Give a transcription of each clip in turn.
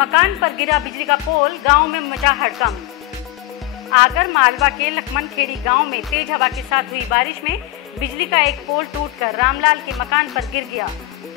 मकान पर गिरा बिजली का पोल, गाँव में मचा हड़कम आगर, मालवा के लखमन खेड़ी गाँव में तेज हवा के साथ हुई बारिश में बिजली का एक पोल टूटकर रामलाल के मकान पर गिर गया,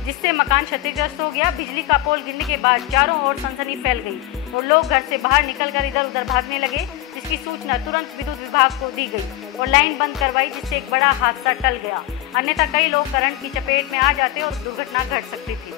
जिससे मकान क्षतिग्रस्त हो गया। बिजली का पोल गिरने के बाद चारों ओर सनसनी फैल गई और लोग घर से बाहर निकलकर इधर उधर भागने लगे, जिसकी सूचना तुरंत विद्युत विभाग को दी गई और लाइन बंद करवाई, जिससे एक बड़ा हादसा टल गया। अन्यथा कई लोग करंट की चपेट में आ जाते और दुर्घटना घट सकती थी।